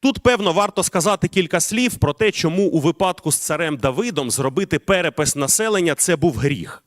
Тут, певно, варто сказати кілька слів про те, чому у випадку з царем Давидом зробити перепис населення це був гріх.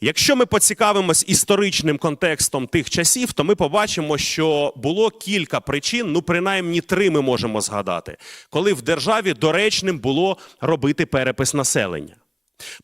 Якщо ми поцікавимось історичним контекстом тих часів, то ми побачимо, що було кілька причин, ну принаймні три ми можемо згадати, коли в державі доречним було робити перепис населення.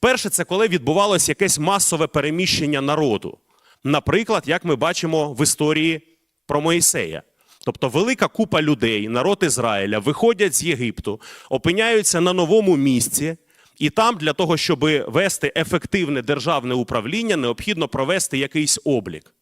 Перше, це коли відбувалося якесь масове переміщення народу. Наприклад, як ми бачимо в історії про Моїсея. Тобто велика купа людей, народ Ізраїля, виходять з Єгипту, опиняються на новому місці, і там для того, щоб вести ефективне державне управління, необхідно провести якийсь облік.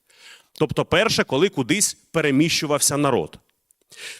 Тобто, перше, коли кудись переміщувався народ.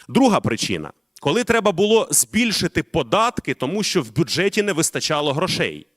Друга причина, коли треба було збільшити податки, тому що в бюджеті не вистачало грошей.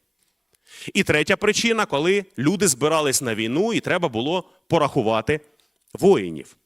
І третя причина, коли люди збирались на війну і треба було порахувати воїнів.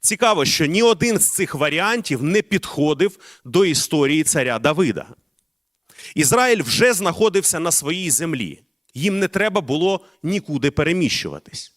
Цікаво, що ні один з цих варіантів не підходив до історії царя Давида. Ізраїль вже знаходився на своїй землі, їм не треба було нікуди переміщуватись.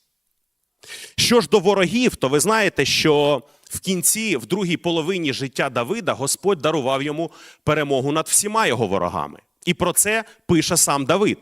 Що ж до ворогів, то ви знаєте, що в кінці, в другій половині життя Давида, Господь дарував йому перемогу над всіма його ворогами. І про це пише сам Давид.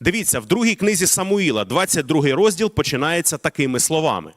Дивіться, в другій книзі Самуїла, 22 розділ, починається такими словами.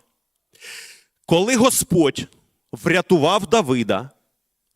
Коли Господь врятував Давида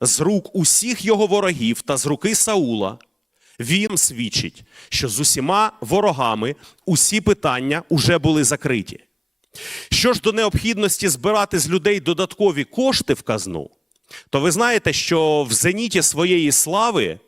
з рук усіх його ворогів та з руки Саула, він свідчить, що з усіма ворогами усі питання уже були закриті. Що ж до необхідності збирати з людей додаткові кошти в казну, то ви знаєте, що в зеніті своєї слави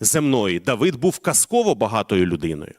земної Давид був казково багатою людиною.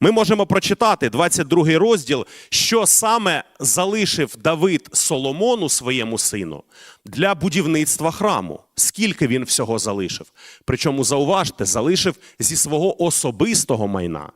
Ми можемо прочитати 22 розділ, що саме залишив Давид Соломону своєму сину для будівництва храму. Скільки він всього залишив. Причому зауважте, залишив зі свого особистого майна,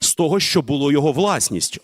з того, що було його власністю.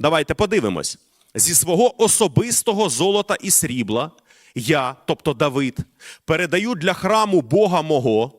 Давайте подивимось. Зі свого особистого золота і срібла я, тобто Давид, передаю для храму Бога мого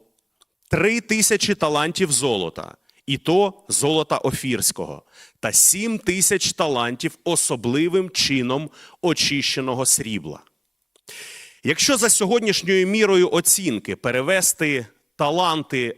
три тисячі талантів золота, і то золота офірського, та сім тисяч талантів особливим чином очищеного срібла. Якщо за сьогоднішньою мірою оцінки перевести таланти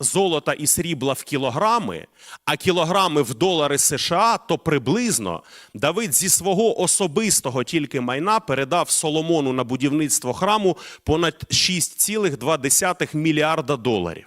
золота і срібла в кілограми, а кілограми в долари США, то приблизно Давид зі свого особистого тільки майна передав Соломону на будівництво храму понад 6,2 мільярда доларів.